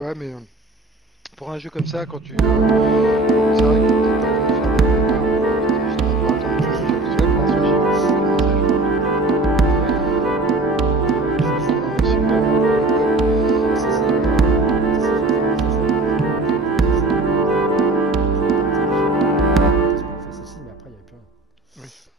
Ouais, mais euh, pour un jeu comme ça, quand tu.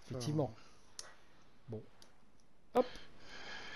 Effectivement. Bon. Hop.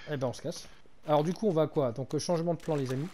Eh ben on se casse. Alors du coup on va quoi? Donc euh, changement de plan les amis.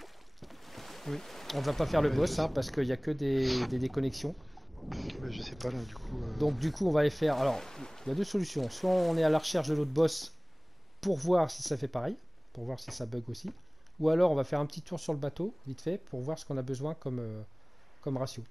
Oui. On va pas faire le boss hein, parce qu'il y a que des, des déconnexions. bah, je sais pas là, du coup. euh, Donc du coup on va aller faire. Alors il y a deux solutions. Soit on est à la recherche de l'autre boss pour voir si ça fait pareil, pour voir si ça bug aussi. Ou alors on va faire un petit tour sur le bateau, vite fait, pour voir ce qu'on a besoin comme, euh, comme ratio.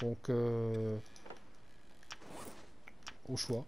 Donc euh, au choix.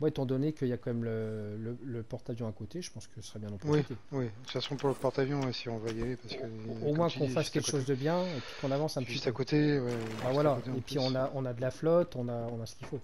Bon, étant donné qu'il y a quand même le, le, le porte-avions à côté, je pense que ce serait bien d'en Oui, profiter. oui. De toute façon, pour le porte-avions, ouais, si on va y aller, parce que. Au moins qu'on fasse juste quelque chose de bien et puis qu'on avance un petit Juste peu. à côté, ouais. Ah juste à voilà, côté et puis plus. on a, on a de la flotte, on a, on a ce qu'il faut.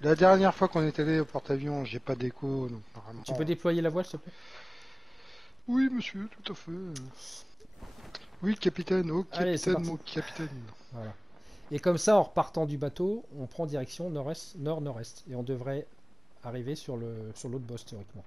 La dernière fois qu'on est allé au porte-avions, j'ai pas d'écho, donc normalement. Tu peux déployer la voile s'il te plaît? Oui, monsieur, tout à fait. Oui, capitaine, oh, capitaine, mon capitaine. Voilà. Et comme ça, en repartant du bateau, on prend direction nord-est, nord-nord-est. Et on devrait arriver sur le sur l'autre boss théoriquement.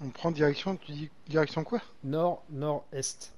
On prend direction, tu dis direction quoi? Nord-nord-est.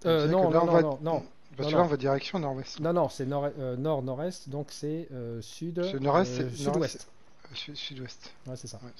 C'est Euh, non, non, on non, va- non, non, Parce que là, on va direction nord-ouest. non, non, c'est nord, euh, nord, nord-est, donc c'est euh, sud, nord-est, c'est- sud-ouest. Sud- Sud-ouest. Ouais, c'est ça. Ouais.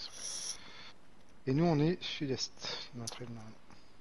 Et nous, on est sud-est.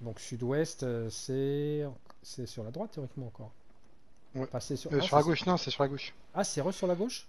Donc sud-ouest, c'est c'est sur la droite théoriquement encore. Ouais. Enfin, sur, Euh, ah, sur la gauche, non, c'est sur la gauche. Ah, c'est re sur la gauche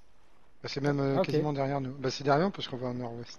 Bah, c'est même euh, Ah, quasiment derrière nous. Bah, c'est derrière nous parce qu'on va au nord-ouest.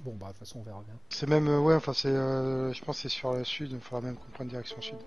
Bon, bah de toute façon, on verra bien. C'est même, euh, ouais, enfin, c'est, euh, je pense que c'est sur le sud. Il faudra même qu'on prenne direction sud.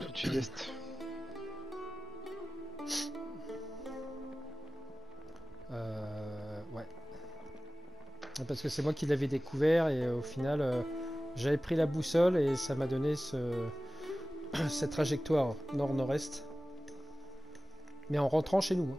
Sud-sud-est. Euh, ouais. Parce que c'est moi qui l'avais découvert et au final, j'avais pris la boussole et ça m'a donné ce... cette trajectoire nord-nord-est. Mais en rentrant chez nous. hein.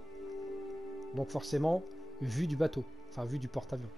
Donc forcément, vue du bateau. Enfin, vue du porte-avions.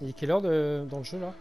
Il est quelle heure de... dans le jeu là?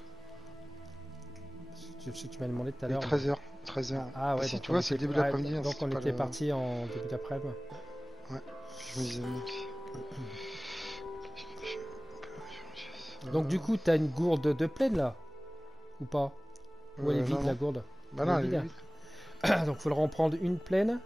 Tu, tu- tu m'as demandé tout à l'heure. 13h. 13h. Ah ouais, si tu vois, c'est le début de ah, l'après-midi. hein, Donc on était parti en début d'après-midi. Je me disais Donc du coup, t'as une gourde de pleine là Ou pas? Ou elle est Euh, vide la gourde? Bah non, elle est vide. Donc faudra en prendre une pleine.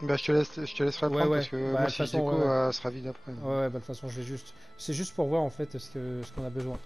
Bah, je te laisse, je te laisserai Ouais, prendre ouais. parce que Bah, moi, si façon, déco, ouais, ouais. elle sera vide après. Ouais, ouais, bah de toute façon, je vais juste. C'est juste pour voir en fait ce que ce qu'on a besoin.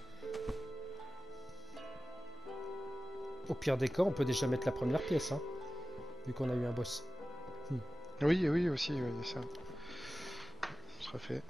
Au pire des cas, on peut déjà mettre la première pièce, hein, vu qu'on a eu un boss. Oui, oui, aussi, oui, ça. Ce sera fait.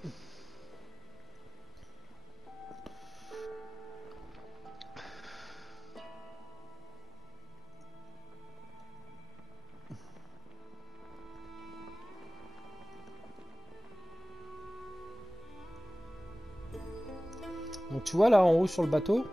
Donc tu vois là en haut sur le bateau,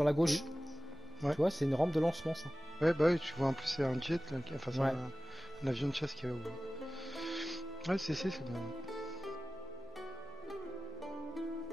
sur la gauche, Ouais. tu vois, c'est une rampe de lancement ça. Ouais, bah oui, tu vois, en plus, c'est un jet, là, qui- enfin, c'est Ouais. un, un avion de chasse qui est au. Ouais, c'est, c'est, bien.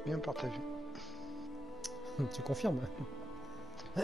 Bien porte-avions. tu confirmes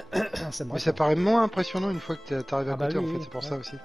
Ça Mais ça paraît moins impressionnant une fois que t'arrives à Ah bah côté, oui, en fait, oui, c'est pour ouais. ça aussi.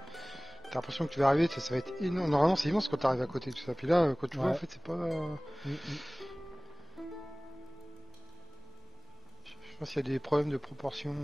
T'as l'impression que tu vas arriver, ça, ça va être énorme. Normalement, c'est immense quand t'arrives à côté, tout ça. Puis là, quand tu vois, en fait, c'est pas. Mm, mm. Pense qu'il y a des problèmes de proportion.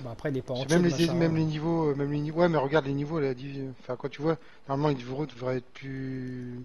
Bah après, il C'est entier. même, le les, machin, même hein. les niveaux, euh, même les niveaux. Ouais, mais regarde les niveaux, là, divi- enfin, quand tu vois, normalement, les niveaux devraient être plus.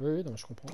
Oui, oui, non, je comprends.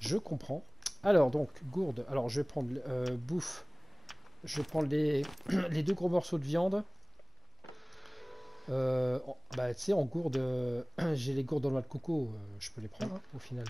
Je comprends. Alors, donc, gourde. Alors, je vais prendre euh, bouffe. Je vais prendre les, les deux gros morceaux de viande. Euh, bah, tu sais, en gourde, j'ai les gourdes en noix de coco. je peux les prendre au final.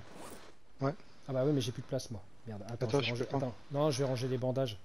Ouais. Ah bah oui, mais j'ai plus de place, moi. Merde, attends, Attends, je, vais je ranger- peux prendre. attends. Non, je vais ranger les bandages.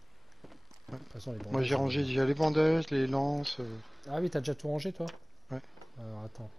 Ouais. De toute façon, les bandages. Moi, j'ai rangé déjà les bandages, les lances. euh, Ah oui, t'as déjà tout rangé, toi? Ouais. Alors, attends.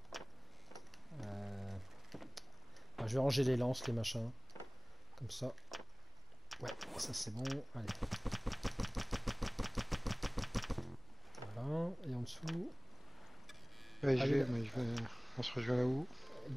Euh, ah, je vais ranger les lances, les machins. Comme ça. Ouais, ça c'est bon. Allez. Voilà. Et en dessous. Ouais, je Allez. vais, mais je vais... On se rejoint là-haut.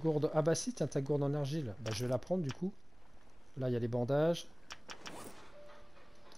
Gourde. Ah bah si, tiens, ta gourde en argile. Bah je vais la prendre du coup. Là, il y a les bandages.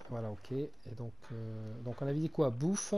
Voilà, ok. Et donc, euh, donc on avait dit quoi? Bouffe.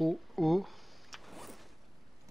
Eau. Eau.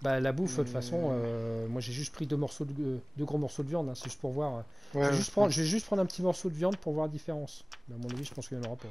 Bah la bouffe, de toute Euh. façon, euh, moi j'ai juste pris deux morceaux de, euh, deux gros morceaux de viande, hein, c'est juste pour voir. Ouais, je, vais juste prendre, je vais juste prendre un petit morceau de viande pour voir la différence. Mais à mon avis, je pense qu'il y en aura pas.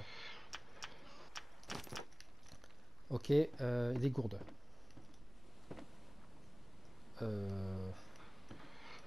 Ok, euh, les gourdes. Euh,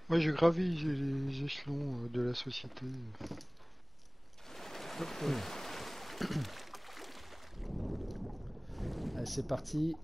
Moi, je gravis les, échelons euh, de la société. Ouais. allez, c'est parti.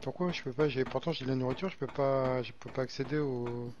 Pourquoi je peux pas j'ai Pourtant, j'ai de la nourriture, je peux pas, je peux pas accéder au,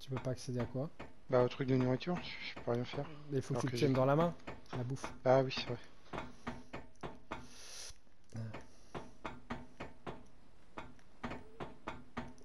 Tu peux pas accéder à quoi? Bah, au truc de nourriture. Je, je peux rien faire. Mais il faut que Alors tu que tiennes dans la main, la bouffe. Ah oui, c'est vrai.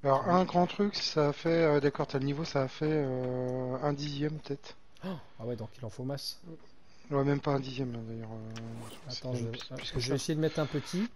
Alors un grand truc, ça a fait, euh, d'accord, t'as le niveau, ça a fait euh, un dixième peut-être. Ah ouais, donc il en faut masse. Ouais, même pas un dixième hein, d'ailleurs. euh, Attends, je, ah, je vais essayer de mettre un petit,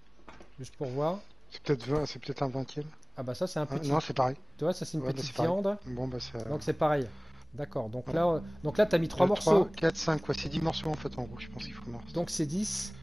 juste pour voir. C'est peut-être 20, c'est peut-être un vingtième. Ah bah ça c'est un Ah, petit. non, c'est pareil. Tu vois, ça c'est une Ouais, bah, petite viande. Bon bah c'est. Donc c'est pareil. D'accord. Donc Ouais. là, euh, donc là, t'as mis trois morceaux. 4, 5 quoi, c'est 10 morceaux en fait en gros, je pense qu'il faut morceaux. Donc c'est 10.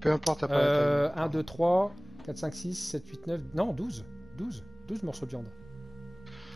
Peu importe après Euh, 1, 2, 3, 4, 5, 6, 7, 8, 9. Non, 12. 12. 12 morceaux de viande.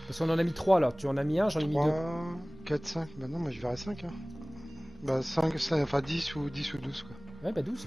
Parce qu'on en a mis 3 là. Tu en as mis un, j'en ai mis 2. 3, 4, 5, bah non, moi je verrais 5 hein. Bah 5, 5, enfin 10 ou 10 ou 12 quoi. Ouais, bah 12.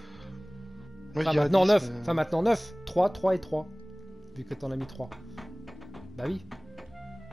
Moi je Enfin maintenant 10, 9. euh, Enfin maintenant 9. 3, 3 et 3. Vu que t'en as mis 3. Bah oui.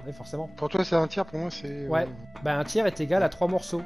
Ouais, forcément. Pour toi c'est un tiers, pour moi c'est. euh, Ouais. Bah un tiers est égal à 3 morceaux.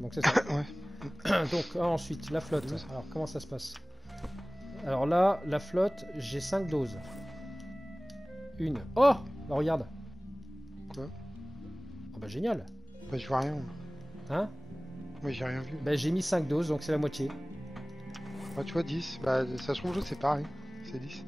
Donc c'est ça. ouais. Donc ensuite, la flotte. Alors comment ça se passe? Alors là, la flotte, j'ai 5 doses. Une. Oh Bah regarde. Quoi? Ah bah génial. Bah je vois rien. Hein? Moi j'ai rien vu. Bah j'ai mis 5 doses, donc c'est la moitié. Bah tu vois 10, bah ça se trouve l'autre c'est pareil. C'est 10.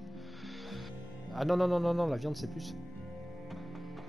Ah non, non, non, non, non, la viande c'est plus.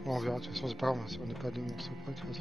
Bon, on verra, de toute façon c'est pas grave, on n'est pas de.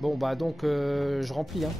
Bon bah donc euh, je remplis hein.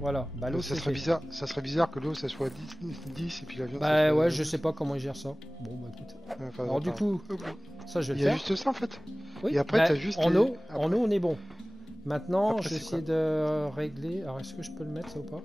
Voilà. Bah l'eau ça serait bizarre, ça serait bizarre que l'eau ça soit 10, 10 et puis la viande ça Bah soit- ouais, je sais pas comment ils gèrent ça. Bon bah écoute. Enfin, Alors du coup, hop, ça je vais il le y a faire. juste ça en fait. Oui, Et après, bah, t'as juste en les- eau, après- en eau on est bon. Maintenant, Après, je vais c'est essayer de régler. Alors, est-ce que je peux le mettre ça ou pas?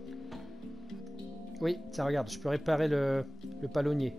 Oui, tiens, regarde, je peux réparer le, le palonnier.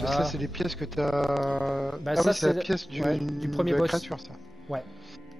Ça, Ah. ça, c'est les pièces que t'as. Bah, ah ça, oui, c'est la pièce du, ouais, du premier de la boss. créature ça.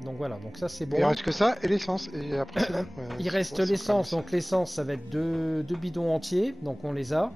Donc voilà, donc ça c'est bon. Il reste que ça et l'essence et après c'est bon. Ouais, Il reste ouais, l'essence, donc l'essence ça va être deux, deux bidons entiers, donc on les a.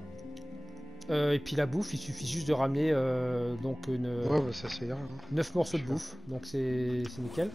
Euh, et puis la bouffe, il suffit juste de ramener euh, donc une, ça. Ouais, bah, ça c'est rien. hein. 9 morceaux de bouffe, donc c'est nickel.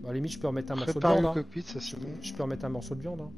Bah, à la limite, je peux remettre un morceau de viande. le hein. cockpit, ça bon. Je peux remettre un morceau de viande. hein.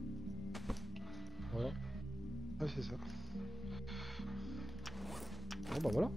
Voilà. Ouais, c'est ça. Bon bah voilà.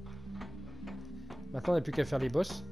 Maintenant on n'a plus qu'à faire les boss.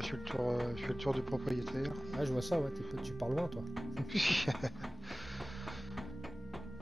Je fais le tour, euh, je fais le tour du propriétaire. Ah je vois ça, ouais, t'es- tu parles loin toi.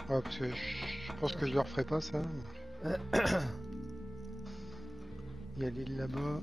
ouais, parce que je pense que je le referai pas ça. Il y a l'île là-bas.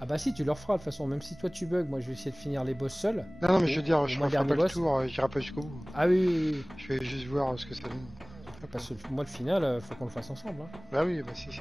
Ah bah si, tu leur feras de toute façon, même si toi tu bugs, moi je vais essayer de finir les boss seul. Non, non, mais je veux dire, je dernier pas le tour, euh, j'irai pas jusqu'au bout. Ah oui, oui, oui. Je vais juste voir ce que ça donne. Parce que moi le final, euh, faut qu'on le fasse ensemble. hein. Bah oui, bah si, si.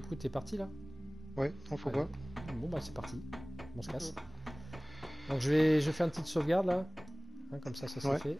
Du coup t'es parti là? Ouais, on faut pas. Bon bah c'est parti. On se casse. Donc je vais, je faire une petite sauvegarde là. Hein, comme ça, ça c'est Ouais. fait.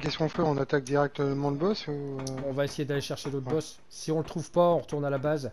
Qu'est-ce qu'on fait? On attaque directement le boss ou... euh, On va essayer d'aller chercher l'autre Ouais. boss. Si on le trouve pas, on retourne à la base.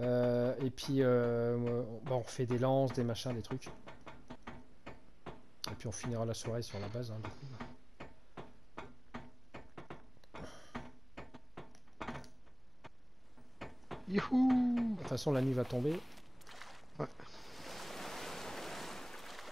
Euh, et puis euh, bah, on refait des lances, des machins, des trucs. Et puis on finira la soirée sur la base. hein, du coup. Youhou De toute façon, la nuit va tomber. Ouais.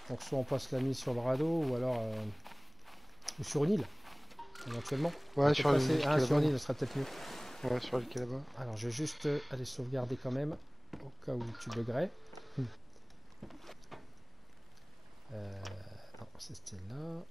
Donc soit on passe la nuit sur le radeau ou alors euh, ou sur une île éventuellement. Ouais, sur passer- ah, sur une île, ce sera peut-être mieux. Ouais, sur le là-bas. Alors je vais juste euh, aller sauvegarder quand même au cas où tu buggerais. Euh, non, c'était là.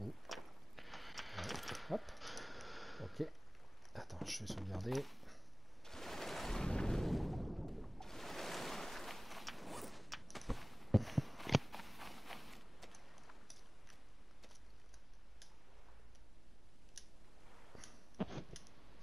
Oh. Ouais, Hop. Ok. Attends, je vais sauvegarder.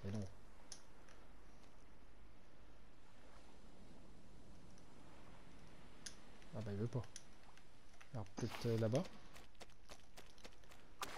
Mais non. Ah bah il veut pas. Euh, là-bas.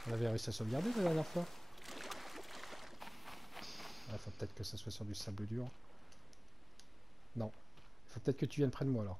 On avait réussi à sauvegarder la dernière fois. Ah, faut peut-être que ça soit sur du sable dur. Non. Il faut peut-être que tu viennes près de moi alors.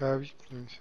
Ah oui, c'est-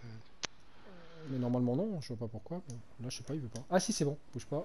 Mais normalement non, je vois pas pourquoi. Là je sais pas, il veut pas. Ah si c'est bon, bouge pas.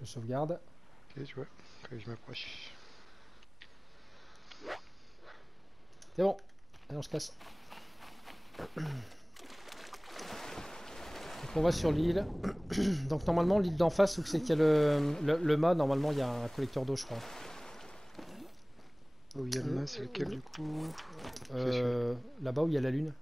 Je sauvegarde. ok, tu vois, je m'approche. C'est bon. Allez on se casse. Donc on va sur l'île. Donc normalement l'île d'en face où c'est qu'il y a le, le, le mât, normalement il y a un collecteur d'eau je crois. Oh, il y a le mât, c'est lequel du coup? Euh, Là-bas où il y a la lune.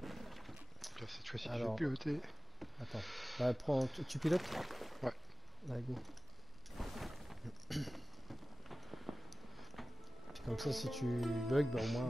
Là, Cette fois-ci, je Alors. vais piloter. Attends. Bah prends. Tu, tu pilotes? Ouais. Allez go. Puis comme ça si tu bugs, bah au moins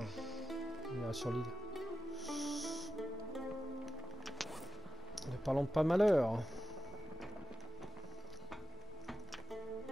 on ira sur l'île. Parlons de pas malheur.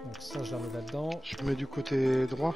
Donc ça je la mets là-dedans. Je mets du côté droit.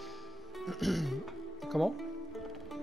Comment?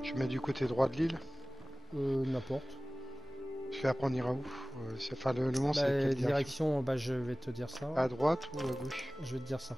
Je mets du côté droit de l'île. euh, N'importe. Parce qu'après, on ira où? Euh, Enfin, le, le c'est Bah, direction? direction, bah je vais te dire ça. À droite ou à gauche? Je vais te dire ça.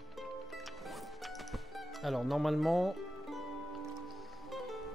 Alors normalement,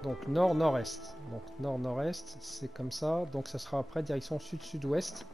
donc nord-nord-est. Donc nord-nord-est, c'est comme ça. Donc ça sera après direction sud-sud-ouest.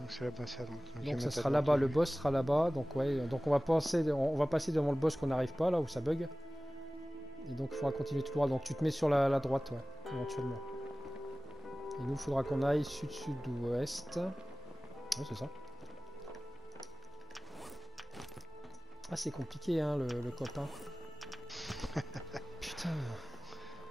Donc c'est là-bas, vais Donc ça sera là-bas, le boss sera là-bas. Donc ouais, donc on va passer, on va passer devant le boss qu'on n'arrive pas là où ça bug. Et donc il faudra continuer tout droit. Donc tu te mets sur la, la droite, ouais, éventuellement. Et nous, il faudra qu'on aille sud-sud-ouest. Ouais, c'est ça. Ah, c'est compliqué, hein, le, le copain. Putain.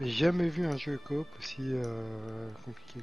J'ai jamais vu un jeu coop aussi euh, compliqué.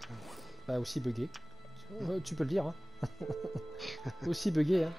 Bah, aussi bugué. Euh, tu peux le dire, hein. aussi bugué, hein.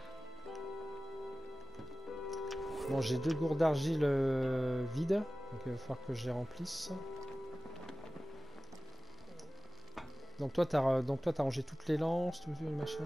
Bon, j'ai deux gourdes d'argile euh, vides. Donc, il va falloir que je les remplisse. Donc, toi, t'as ra- donc toi, t'as rangé toutes les lances, tout le machin.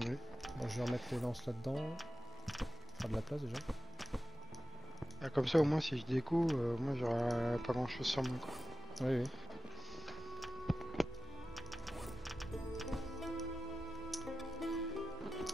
Oui. Bon, je vais remettre les lances là-dedans. Faire de la place déjà. Ah, comme ça, au moins, si je déco, euh, moi, j'aurai pas grand-chose sur moi. Quoi. Oui, oui.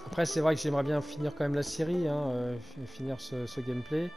Après, c'est vrai que j'aimerais bien finir quand même la série, hein, euh, fi- finir ce, ce gameplay.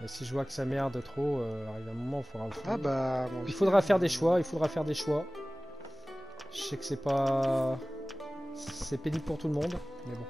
Mais si je vois que ça merde trop, euh, arrive un moment, il faudra. Ah bah, il faudra faire des choix, il faudra faire des choix. Je sais que c'est pas. C'est pénible pour tout le monde, mais bon.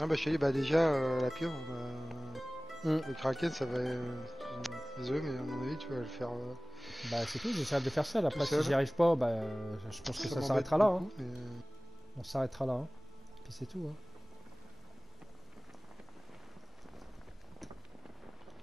Ah bah, je te dis, bah déjà, euh, la bah, Mm. le kraken, ça va... Euh, désolé, mais à mon avis, tu vas le faire... euh, Bah, c'est tout, j'essaie de faire ça. Après, si j'y arrive pas, bah, je pense que ça s'arrêtera là. hein. mais, On s'arrêtera là. hein. Puis c'est tout. hein.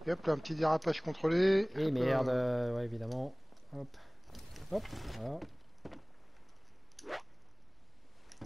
Et hop, là, un petit dérapage contrôlé. Et Hop, merde, euh, euh, ouais, évidemment. Hop. Hop, voilà.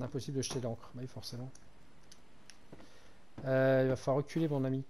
Impossible de jeter l'encre, bah oui, forcément. Euh, il va falloir reculer, mon ami.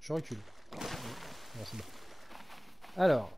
Je recule. Bon, c'est bon. Alors,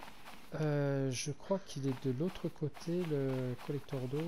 euh, je crois qu'il est de l'autre côté, le collecteur d'eau.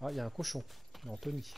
Ah, il y a un cochon. Non, Tony.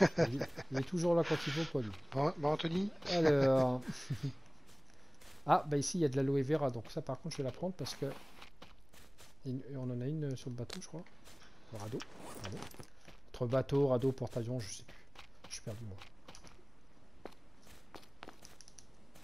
il, est- il est toujours là quand il faut, pas lui. Bon, bon, Anthony, Alors. ah, bah ici il y a de l'aloe vera, donc ça par contre je vais la prendre parce que. On en a une sur le bateau, je crois. Radeau. Pardon. Entre bateau, radeau, porte-avions, je sais plus. Je suis perdu moi.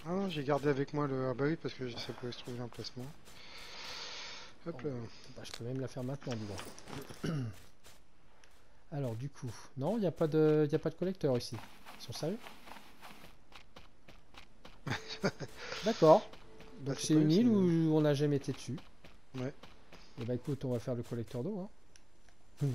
ah non, j'ai gardé avec moi le... Ah bah oui, parce que ça pouvait se trouver l'emplacement. Hop là. Bah, je peux même la faire maintenant, dis donc. Alors, du coup. Non, il n'y a, pas de... y a pas de collecteur ici. Ils sont sérieux? D'accord. Donc, c'est c'est une île où on n'a jamais été dessus. Ouais. Et bah, écoute, on va faire le collecteur d'eau. hein. Merde.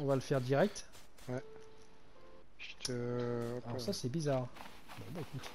On va le faire direct. Je te... Alors ça c'est bizarre. Bon, bah, écoute.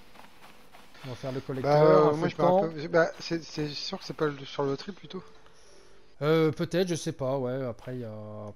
On va faire le Bah, collecteur. euh, un moi je. Bah, c'est sûr que c'est pas le- sur le trip plutôt. Euh, peut-être, je sais pas, ouais, après il y a...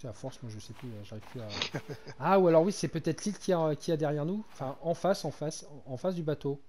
C'est à force, moi je sais plus, j'arrive plus à... ah, ou alors oui, c'est peut-être l'île qui a, qui a derrière nous, enfin en face, en face, en face du bateau.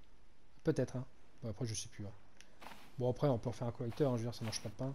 Peut-être, hein. Bon, après je sais plus. hein. Bon après on peut refaire un collecteur, hein, je veux dire, ça mange pas de pain.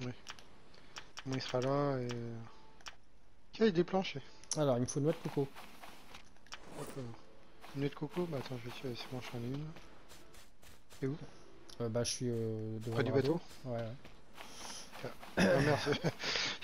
Moi il sera là et. Tiens, il est déclenché. Alors, il me faut une noix de coco. Euh. Une noix de coco Bah attends, je vais tirer, c'est bon, j'en ai une. Euh, bah je suis euh, devant Près le du bateau? Ouais, ouais. Ah merde,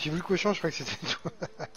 j'ai vu le cochon, je crois que c'était toi.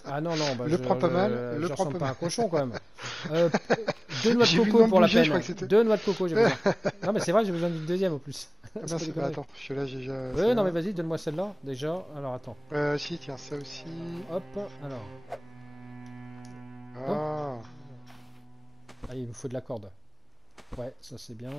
Ah non, non, bah Le je, prends pas mal, je le prends pas à un mal. cochon quand même. Euh, deux noix de le coco pour la peine. Deux noix de coco, j'ai besoin. non mais c'est vrai, j'ai besoin d'une deuxième en plus. Ah, C'est pas bah, conneries. attends, je suis là, j'ai déjà. Ouais, non mais vas-y, donne-moi celle-là déjà. Alors attends. Euh, si, tiens, ça aussi. Hop, alors. Ah, Ah, il me faut de la corde. Ouais, ça c'est bien.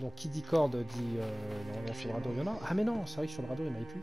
Donc qui dit corde dit euh, sur le radeau il y en a. Ah mais non, c'est vrai que sur le radeau il n'y en avait plus.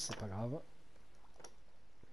C'est pas grave. de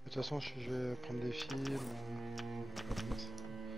toute façon, je vais prendre des fils.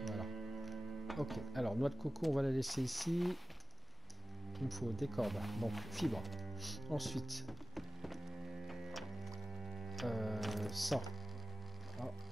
Voilà. Ok, alors noix de coco, on va la laisser ici. Il me faut des cordes, donc fibre. Ensuite, euh, ça.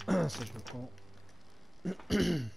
Ah, ça je le prends.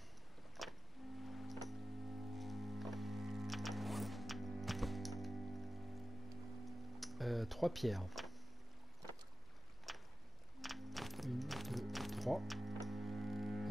Euh, trois pierres.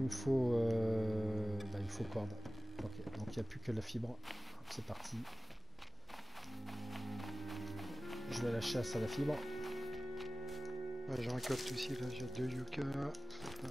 Me faut, euh, bah, il faut corde. Ok, donc il n'y a plus que la fibre. C'est parti. Je vais à la chasse à la fibre. Ouais, J'en récolte aussi, là, j'ai deux yucca. Bon,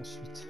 Ensuite,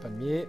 palmier.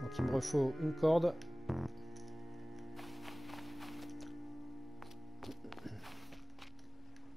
Donc il me refaut une corde.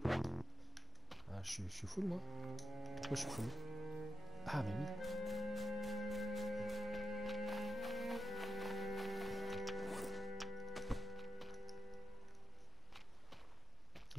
Ah, je suis, full moi. Pourquoi je suis full? Ah, mais oui.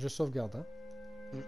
Je sauvegarde. Hein.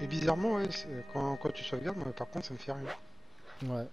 Et bizarrement, ouais, quand, quand tu sauvegardes, moi, par contre, ça me fait rien. Ouais.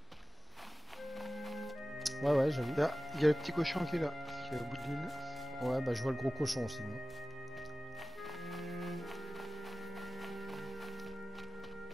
Ouais, ouais, j'avoue. Il y a, il y a le petit cochon qui est là, qui est au bout de l'île. Ouais, bah je vois le gros cochon aussi. moi.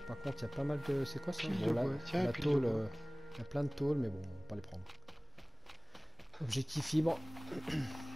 Par contre, il y a pas mal de. C'est quoi ça Bon, la. Tiens, tôle, euh, Il y a plein de tôles, mais bon, on va pas les prendre. Objectif fibre.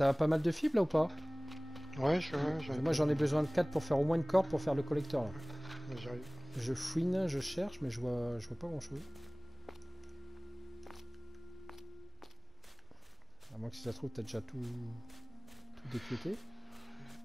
T'as pas mal de fibres là ou pas Ouais, je, ouais, Moi j'en ai besoin de 4 pour faire au moins une corde pour faire le collecteur là. J'arrive. Je fouine, je cherche, mais je vois, je vois pas grand chose. À moins que si ça se trouve, t'as déjà tout, tout.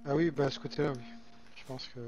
Ah oui, bah à ce côté-là, oui. Je pense que.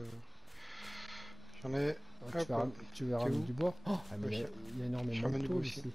J'en ai. Ah, tu vas, tu ramener du bois. Oh, ah, mais il y a- énormément de ici.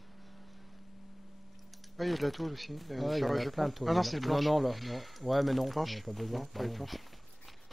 Ah, il y a de la tôle aussi. Euh, Ouais, il y en a plein de tôles. Ah non, c'est le Non, planche. non, là. non. Ouais, mais non, Planche. on pas besoin. Non, Bah pas les non, planches.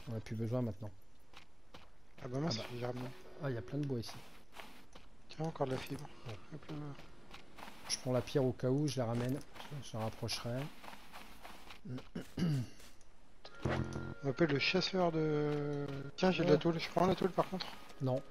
on a plus besoin maintenant. Ah bah mince, Ah ramené. Ah, il y a plein de bois ici. Tiens, encore de la fibre. Hop là. Je prends la pierre au cas où, je la ramène. Je la rapprocherai. On m'appelle le chasseur de. Tiens, j'ai de la tôle. Je prends la tôle par contre. Non.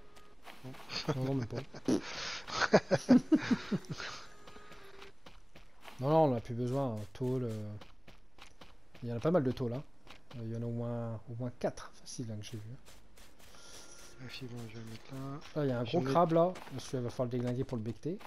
Non, non, même pas. non, non, on n'a plus besoin. hein. Tôle. euh, Il y en a pas mal de tôles. Hein. Euh, Il y en a au moins, au moins 4 facile hein, que j'ai vu. Je vais la mettre là. Ah, il y a un gros crabe là. Celui-là, il va falloir le déglinguer pour le becter.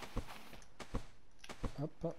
Hop.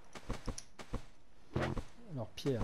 Alors, pierre.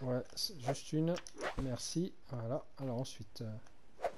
Ouais, juste une. Merci. Voilà. Alors ensuite, euh,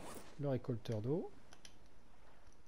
le récolteur d'eau.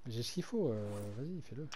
J'ai ce qu'il faut. euh, Vas-y, fais-le.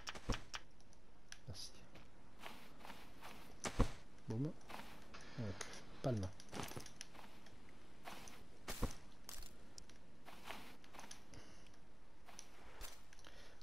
Merci. Boum. Donc, palme.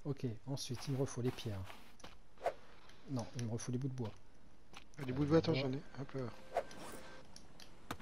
Ok, ensuite il me refaut les pierres. Non, il me refaut les bouts de bois. Ah, Des bouts de bois, attends, j'en ai. Hop là. De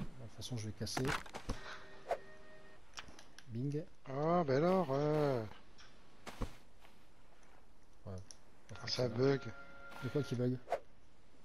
toute façon, je vais casser. Bing. Ah, bah alors, euh, Enfin, ça bug. De quoi qui bug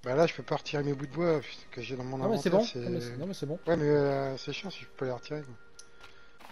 Bah là, je peux pas retirer mes bouts de bois que j'ai dans mon Non inventaire. bon. Mais c'est- non, mais c'est bon. Ouais, mais euh, c'est chiant si je peux pas les retirer.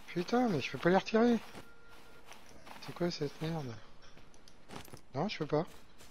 Putain, mais je peux pas les retirer. C'est quoi cette merde? Non, je peux pas.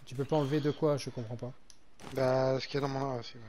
Tu peux pas enlever de quoi Je comprends pas. Bah, ce qu'il y a dans mon... ah, c'est vrai.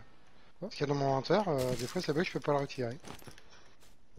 Quoi? Ce qu'il y a dans mon inventaire, euh, des fois ça bug, je peux pas le retirer.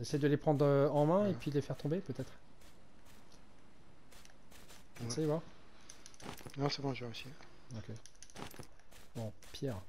Essaie de les prendre euh, en main et puis les faire tomber peut-être. Ouais. Essaye voir. Non, c'est bon, j'ai réussi. Ok. Bon, pierre.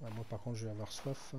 Ouais, moi par contre je vais avoir soif.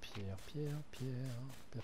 Pierre, pierre, pierre, pierre, pierre,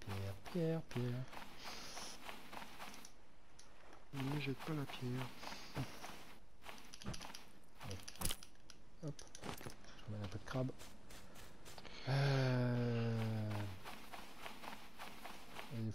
pierre, pierre, pierre. Ne jette pas la pierre. Je ramène un peu de crabe.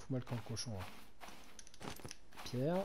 Fout mal quand le cochon. hein. Pierre.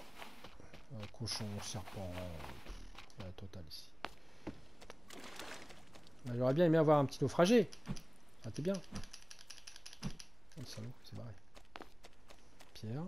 Euh, cochon, serpent. La totale ici. Bah, J'aurais bien aimé avoir un petit naufragé. Ah, t'es bien. Oh, le salaud, c'est barré. Pierre.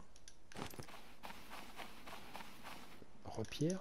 Repierre.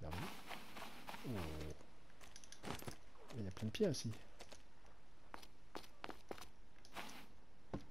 Merveilleux. Oh. Il y a plein de pierres ici.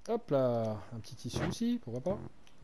Hop là, un petit tissu aussi, pourquoi pas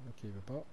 Ok, il veut pas.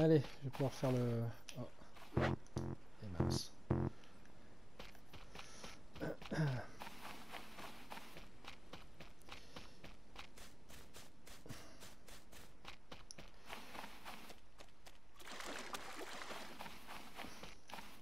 Allez, je vais pouvoir faire le... Oh. Et mince.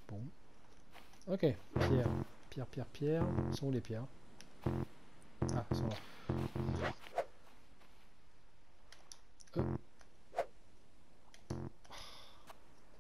Bon. Ok, pierre. Sont où les pierres? Ah, elles sont là. Euh.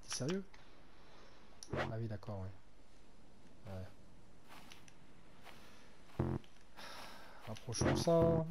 T'es sérieux? Ah oui, d'accord, ouais. Ouais. Rapprochons ça.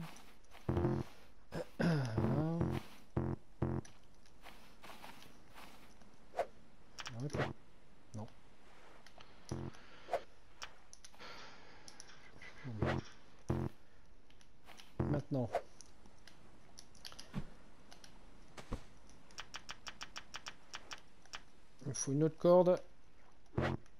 Une autre corde.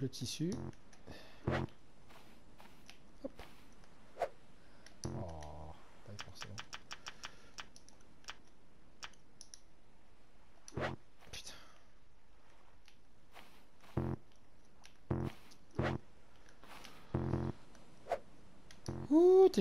Le tissu.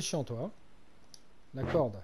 T'es chiant toi. La corde.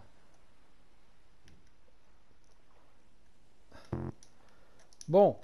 Bon.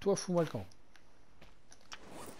Toi, fous-moi le camp.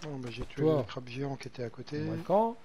Bon, bah j'ai tué Toi. le crabe géant qui était à côté. Fous-moi le camp.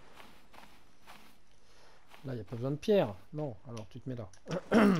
Là, il n'y a pas besoin de pierre. Non, alors tu te mets là.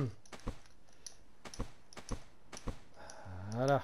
voilà.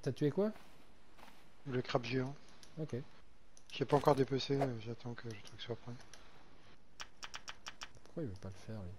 T'as tué quoi? Le crabe géant. Ok. J'ai pas encore dépecé, euh, j'attends que le truc soit prêt. Pourquoi il veut pas le faire lui?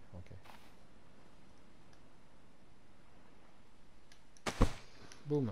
Ok. Boum.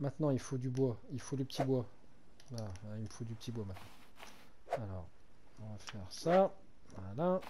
Maintenant il faut du bois. Il faut du petit bois. Là, là, il me faut du petit bois maintenant. Alors, on va faire ça. Voilà.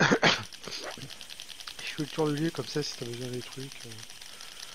Je fais le tour du lieu comme ça si t'as besoin des trucs. euh.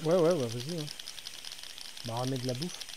Ouais, ouais, ouais, vas-y. Hein. Bah, ramène de la bouffe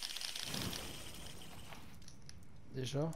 déjà.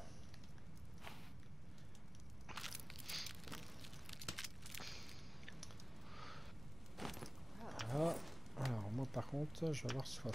Alors moi par contre, je vais avoir soif.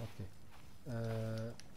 Ok. Euh,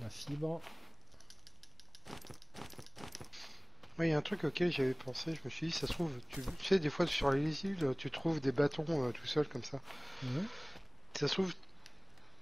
la fibre. Ouais, il y a un truc auquel j'avais pensé, je me suis dit, ça se trouve, tu, tu sais, des fois sur les îles, tu trouves des bâtons euh, tout seul comme ça. Ça se trouve,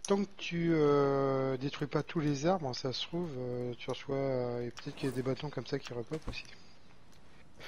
tant que tu euh, détruis pas tous les arbres, ça se trouve, euh, tu reçois, euh, et peut-être qu'il y a des bâtons comme ça qui repopent aussi.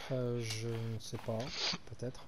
Je ne sais pas. Peut-être.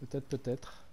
Peut-être, peut-être.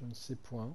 Je ne sais point.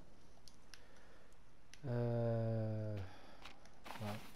Euh... ouais.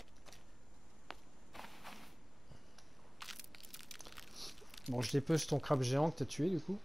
Bon, je dépece ton crabe géant que t'as tué du coup.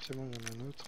C'est bon, il y en a un autre.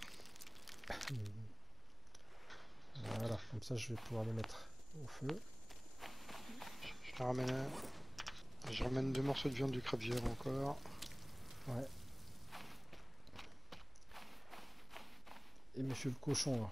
Voilà, comme ça je vais pouvoir les mettre au feu. Je te ramène un- Je ramène deux morceaux de viande du crabe géant encore. Ouais. Et monsieur le cochon là.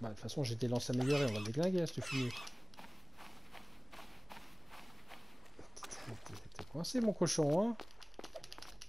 Bah de toute façon j'ai des lances améliorées, on va le déglinguer cette fumée. T'es- t'es- T'es coincé mon cochon hein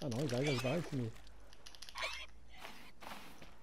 Ah non il arrive à se barrer.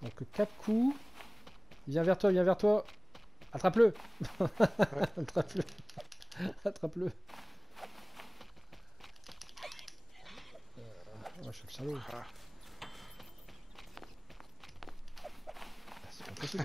Donc 4 coups. Il vient vers toi, il vient vers toi. Attrape-le Attrape-le Attrape-le Euh, oh, je suis le salaud. Ah. Ah, C'est pas possible.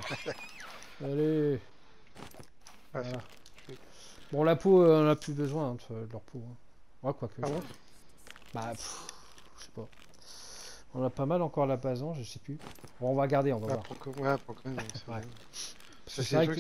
Allez. Voilà. Bon, la peau, euh, on n'a plus besoin hein, de, de leur peau. hein. Ouais, quoique. Ah bon Bah, pff, je sais pas. On a pas mal encore la base, hein, je sais plus. Bon, on va garder, on va Ah, voir. pour que- ouais, pour que- c'est vrai. C'est vrai, que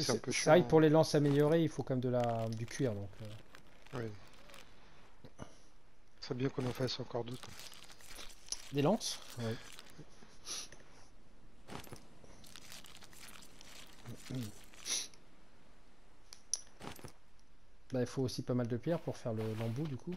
vrai pour les lances améliorées, il faut quand même de la, du cuir. Donc, euh. Ouais. C'est bien qu'on en fasse encore d'autres. Des lances? Ouais. Bah, il faut aussi pas mal de pierres pour faire le- l'embout du coup.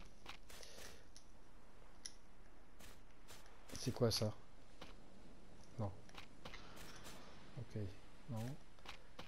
C'est quoi ça? Non. Ok, non.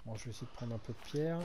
Bon, je vais essayer de prendre un peu de pierre.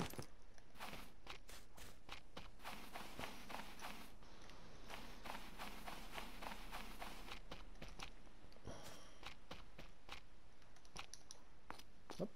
Hop.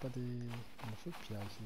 Hop. Des morceaux de pierre ici.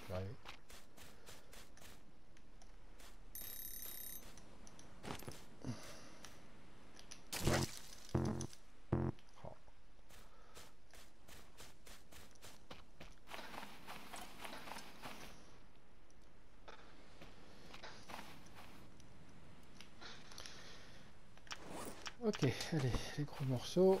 Ok, allez, les gros morceaux.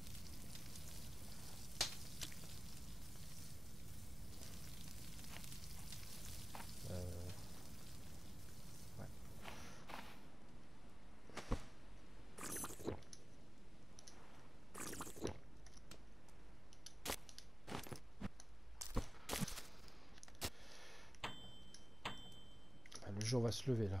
Jour va se lever là.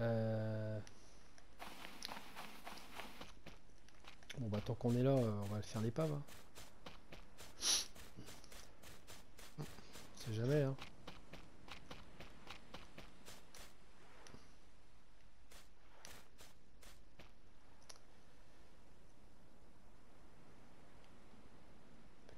Euh, Bon bah tant qu'on est là, euh, on va le faire l'épave. hein. C'est jamais hein.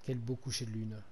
Quel beau coucher de lune.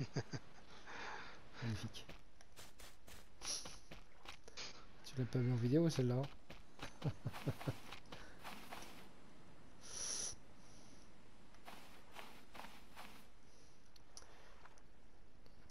Magnifique. Tu l'as pas vu en vidéo celle-là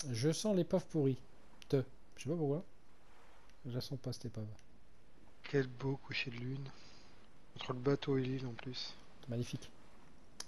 Je sens l'épave pourrie. Te. Je sais pas pourquoi. Je la sens pas cette épave. Quel beau coucher de lune. Entre le bateau et l'île en plus. Magnifique.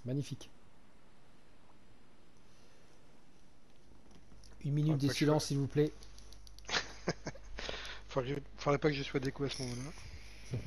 Magnifique. Une minute de silence, s'il vous plaît. Faudrait, pas que je sois déco à ce moment-là.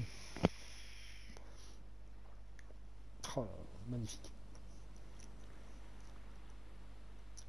Oh, magnifique.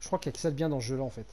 Je crois qu'il y a que ça de bien dans ce jeu-là, en fait.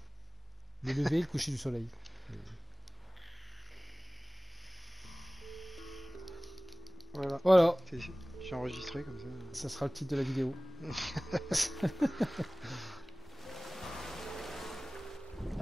Le lever et le coucher du soleil. Voilà. Voilà, J'ai enregistré comme ça. ça sera le titre de la vidéo.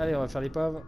Allez, on va faire l'épave.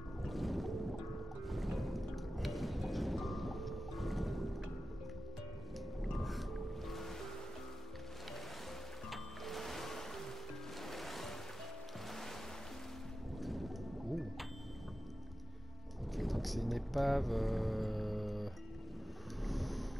Donc c'est une épave. euh,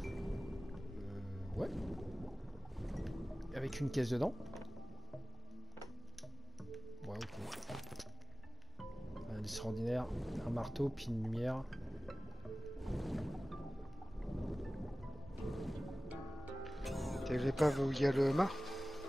euh, ouais. Avec une caisse dedans. Un indice ordinaire, un marteau, puis une lumière. T'as l'épave où il y a le mât?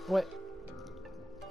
Ouais.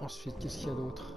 Ensuite, qu'est-ce qu'il y a d'autre?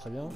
Serait bien.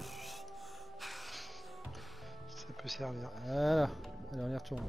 Ça peut servir. Voilà. Allez, on y retourne.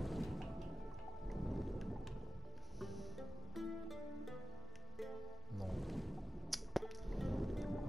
Non.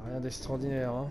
Rien d'extraordinaire, hein.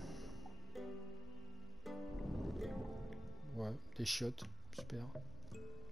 Ouais, des chiottes. Super.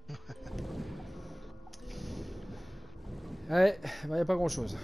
Ouais, bah y a pas grand chose.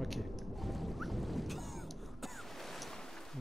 Ok.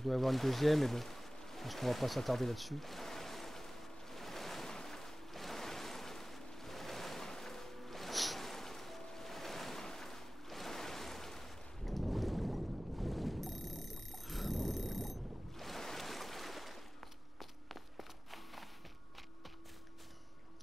Doit avoir une deuxième, mais bon. Je pense qu'on va pas s'attarder là-dessus.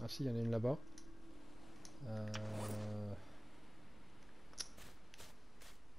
Ah si, il y en a une là-bas. Euh,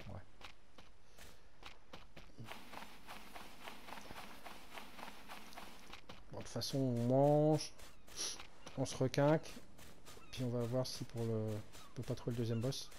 Ouais. Bon, de toute façon, on mange, on se requinque, puis on va voir si pour le... On peut pas trouver le deuxième boss.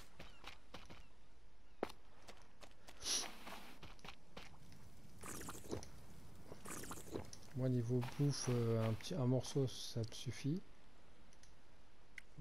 Moi, niveau bouffe, euh, un, morceau, ça me suffit.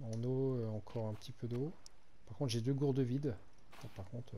En eau, euh, encore un petit peu d'eau. Par contre, j'ai deux gourdes vides. Donc, par contre,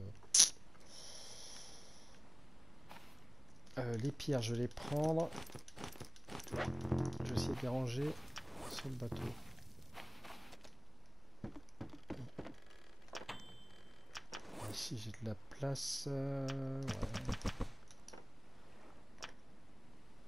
euh, les pierres, je vais les prendre. Je vais essayer de sur le bateau. Ici, j'ai de la place. euh.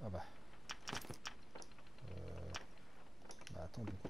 Ah bah. Euh, Bah attends du coup.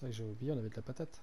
C'est vrai que j'ai oublié, on avait de la patate.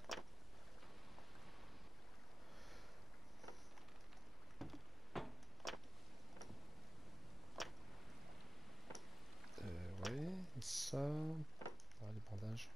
Euh, ouais, ça. Ah, les bandages.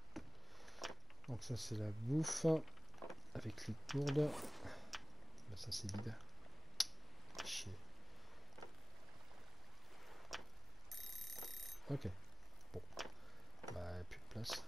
Donc, ça, c'est la bouffe. Avec les gourdes. Bah, ça, c'est vide. Chier. Ok. Bon. Bah, plus de place.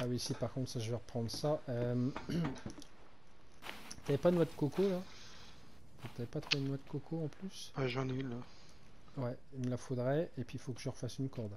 Ah oui, si, par contre, ça, je vais reprendre ça. Euh... T'avais pas de noix de coco, là? T'avais pas trouvé une noix de coco en plus? Ah, j'en ai une là. Ouais, il me la faudrait, et puis il faut que je refasse une corde.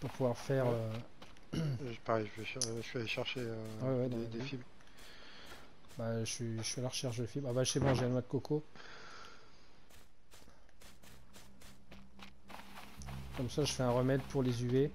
Pour pouvoir faire... euh, Je- pareil, je vais, cher- je vais aller chercher euh, Ouais, ouais, des, fibres. Bah, je suis, je suis à la recherche de fibres. Ah bah, c'est bon, j'ai la noix de coco. Comme ça, je fais un remède pour les UV.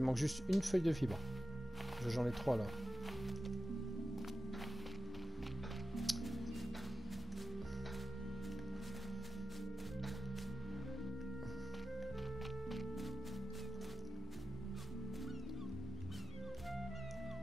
Il manque juste une feuille de fibre. J'en ai trois là.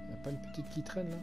Y a pas une petite qui traîne là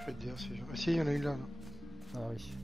Je vais te dire si je... Ah si, il y en a une là. là. Ah oui.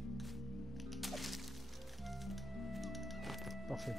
Parfait.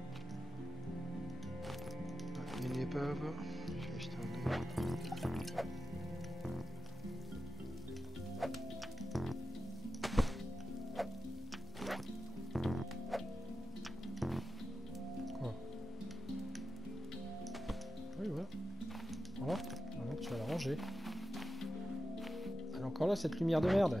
Cette lumière de merde.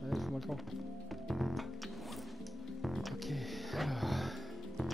Fous-moi le. Ok, alors.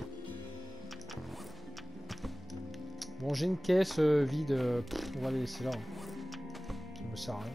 Bon, j'ai une caisse euh, vide. euh, on va la laisser là. Ça me sert à rien.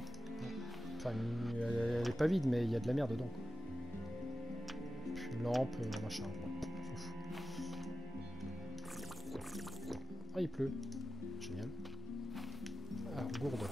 Enfin, elle, est pas vide, mais il y a de la merde dedans. Puis une lampe, euh, machin. Ah, il pleut. Génial. Ah, gourde.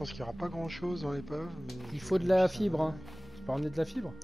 Pense qu'il n'y aura pas grand chose dans l'épave. mais Il faut de la fibre. Hein. Tu peux ramener de la fibre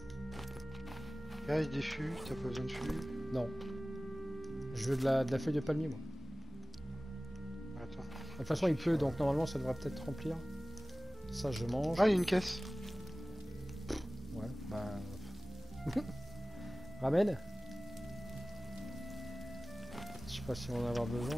Ah, il y a des fûts, t'as pas besoin de fûts. Non. Je veux de la, de la feuille de palmier, moi. Attends. De toute façon, il pleut, donc normalement, ça devrait peut-être remplir. Ça, je mange. Ah, il y a une caisse. Ouais, bah... Ramène Je sais pas si on va en avoir besoin.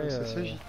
Après, Ouais, ça euh, s'agite.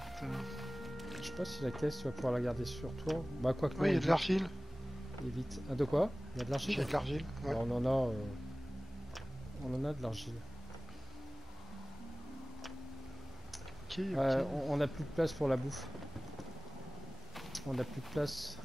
je sais pas si la caisse, tu vas pouvoir la garder sur toi. Bah, quoi que Oui, il y a de l'argile. Évite. Ah, de quoi? Il y a de l'argile? J'ai de l'argile. Ouais. Bah, On en a... euh, On en a de l'argile. On- on n'a plus de place pour la bouffe. On n'a plus de place.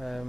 Euh,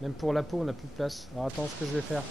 même pour la peau, on n'a plus de place. Alors attends, ce que je vais faire.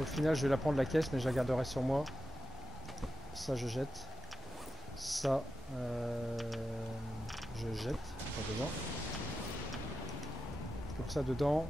Au final, je vais la prendre la caisse, mais je la garderai sur moi. Ça, je jette. Ça, euh, je jette. Pas besoin. Comme ça, dedans,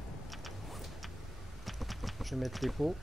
je vais mettre les pots.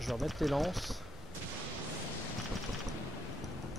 Je vais remettre les lances.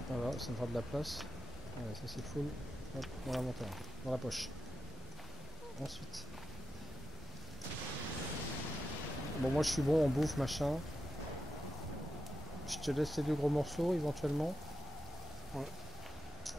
Voilà, ça me fera de la place. Ça c'est full. Hop, dans l'inventaire, dans la poche. Ensuite. Bon, moi je suis bon en bouffe, machin. Je te laisse les deux gros morceaux éventuellement. Ouais.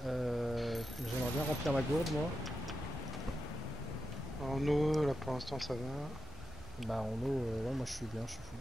Euh, J'aimerais bien remplir ma gourde, moi. En eau, là pour l'instant ça va. Bah, en eau, euh, ouais, moi je suis bien, je suis full.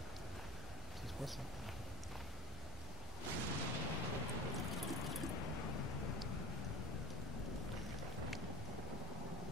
Ça se passe, hein.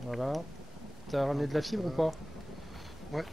Voilà. T'as ramené de la fibre ou pas? Ouais.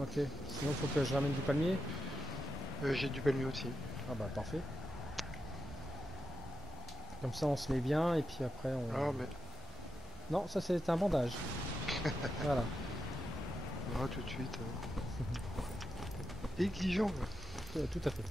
Ok. Sinon, faut que je ramène du palmier. Euh, J'ai du palmier aussi. Ah bah, parfait. Comme ça, on se met bien et puis après, on. Ah, mais Non, ça c'est un bandage. voilà. on verra tout de suite. hein. Exigeant. Tout, tout à fait.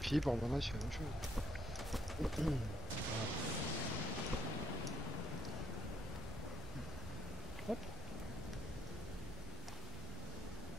Fibre, en bandage, c'est la même chose.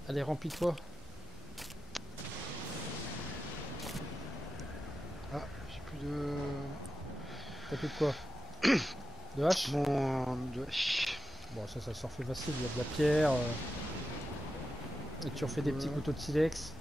Allez, remplis-toi. T'as plus de quoi De hache Mon... De hache. Bon, ça, ça s'en fait facile. Il y a de la pierre. Euh. Et tu refais des petits couteaux de silex.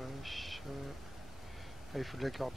Euh. Ah, il faut de la corde.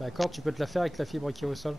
La corde, tu peux te la faire avec la fibre qui est au sol.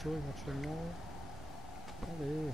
chiots éventuellement. Allez